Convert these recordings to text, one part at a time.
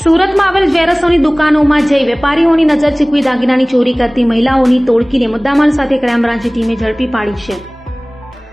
સુરતમાં આવેલ જ્વેલર્સોની દુકાનોમાં જઈ વેપારીઓની નજર ચૂકવી દાગીનાની ચોરી કરતી મહિલાઓની તોડકીને મુદ્દામાલ સાથે ક્રાઇમ બ્રાન્ચની ટીમે ઝડપી પાડી છે.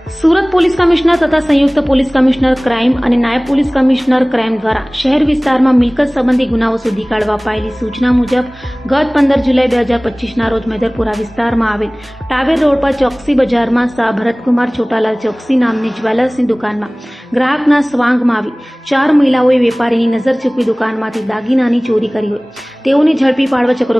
સુરત પોલીસ કમિશનર તથા સંયુક્ત પોલીસ કમિશનર ક્રાઇમ અને નાયબ પોલીસ કમિશનર ક્રાઇમ દ્વારા શહેર વિસ્તારમાં મિલકત સંબંધી ગુનાઓ શોધી કાઢવા અપાયેલી સૂચના મુજબ ગત પંદર જુલાઈ બે હજાર પચીસના રોજ મેદરપુરા વિસ્તારમાં આવેલ ટાવેર રોડ પર ચોકસી બજારમાં શાહ ભરતકુમાર છોટાલાલ ચોકસી નામની જ્વેલર્સની દુકાનમાં ગ્રાહકના સ્વાંગમાં આવી ચાર મહિલાઓએ વેપારીની નજર ચૂકવી દુકાનમાંથી દાગીનાની ચોરી કરી હોય તેઓને ઝડપી પાડવા ચક્રો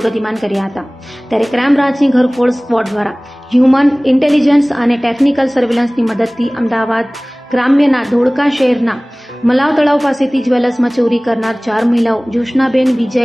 ગતિમાન કર્યા હતા. ત્યારે ક્રાઇમ બ્રાન્ચની ઘરફોડ સ્કવોડ દ્વારા હ્યુમન ઇન્ટેલિજન્સ અને ટેકનિકલ સર્વેલન્સની મદદથી અમદાવાદ ગ્રામ્યના ધોળકા શહેરના મલાવ તળાવ પાસેથી જ્વેલર્સમાં ચોરી કરનાર ચાર મહિલાઓ જોશનાબેન વિજય,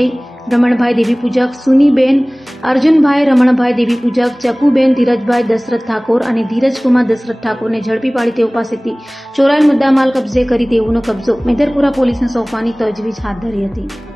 રમણભાઈ દેવી પૂજક, સુનીબેન, અર્જુનભાઈ, રમણભાઈ દેવી પૂજક, ચકુબેન, ધીરજભાઈ, દશરથ ઠાકોર અને ધીરજકુમાર દશરથ ઠાકોરને ઝડપી પાડી તેઓ પાસેથી ચોરાયેલ મુદ્દામાલ કબજે કરી તેઓનો કબજો મેદરપુરા પોલીસને સોંપવાની તજવીજ હાથ ધરી હતી.